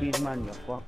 beat my new ball